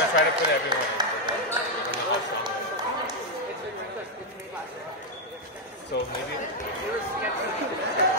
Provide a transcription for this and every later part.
gonna try to put everyone in. So maybe.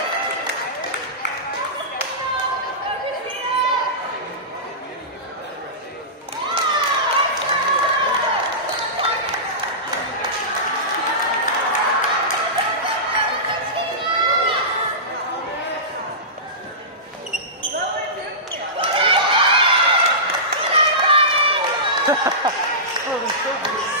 it was so good.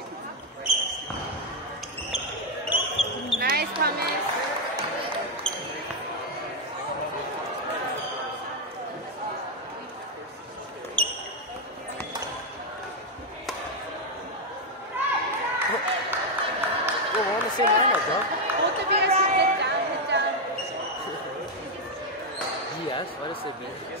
BS? Why does it say BS?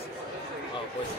Oh, voice.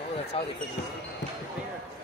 Oh, that's how they put it.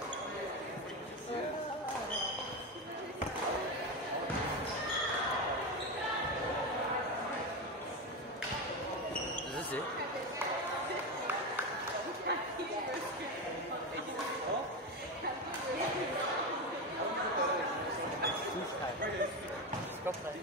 Thank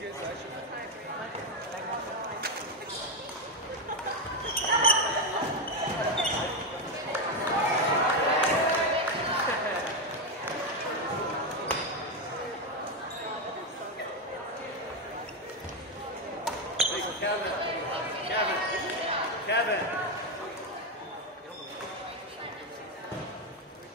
you.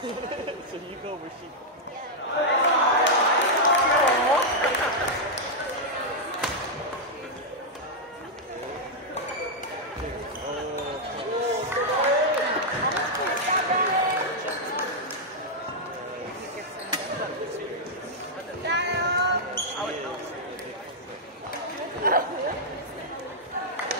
是一个不信。